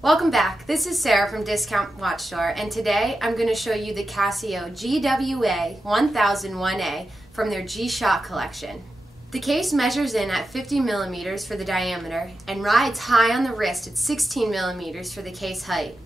Welcome back. This is Sarah from Discount Watch Store, and today I'm going to show you the Casio GWA 1001A from their G-Shock collection. The case measures in at 50 millimeters for the diameter and rides high on the wrist at 16 millimeters for the case height.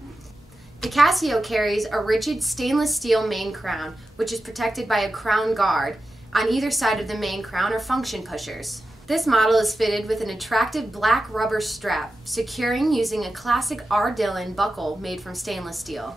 The Casio carries a rigid stainless steel main crown, which is protected by a crown guard on either side of the main crown or function pushers. This model is fitted with an attractive black rubber strap, securing using a classic ardillon buckle made from stainless steel.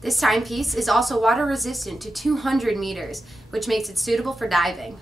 This timepiece is also water resistant to 200 meters, which makes it suitable for diving.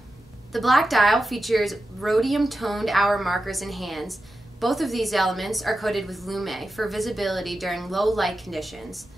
The black dial features rhodium toned hour markers and hands. Both of these elements are coated with lume for visibility during low light conditions.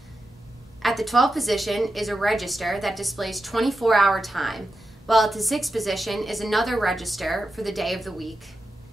At the 12 position is a register that displays 24 hour time, while at the sixth position is another register for the day of the week.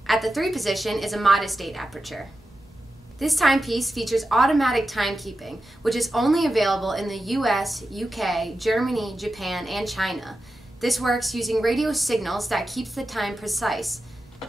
At the three position is a modest date aperture. This timepiece features automatic timekeeping, which is only available in the US, UK, Germany, Japan, and China. This works using radio signals that keeps the time precise.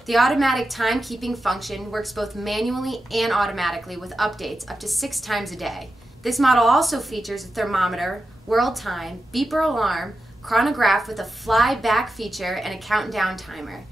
The automatic timekeeping function works both manually and automatically with updates up to six times a day. This model also features a thermometer, world time, beeper alarm, chronograph with a fly back feature and a countdown timer.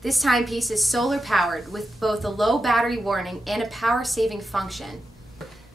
This timepiece is solar powered with both a low battery warning and a power saving function.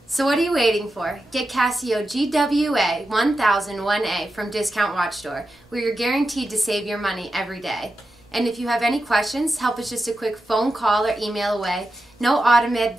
So what are you waiting for? Get Casio GWA 1001A from Discount Watch Store, where you're guaranteed to save your money every day. And if you have any questions, help us just a quick phone call or email away. No automated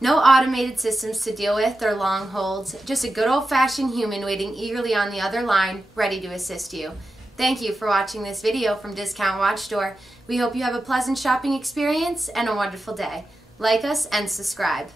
no automated systems to deal with or long holds, just a good old-fashioned human waiting eagerly on the other line, ready to assist you. Thank you for watching this video from Discount Watch Store. We hope you have a pleasant shopping experience and a wonderful day. Like us and subscribe.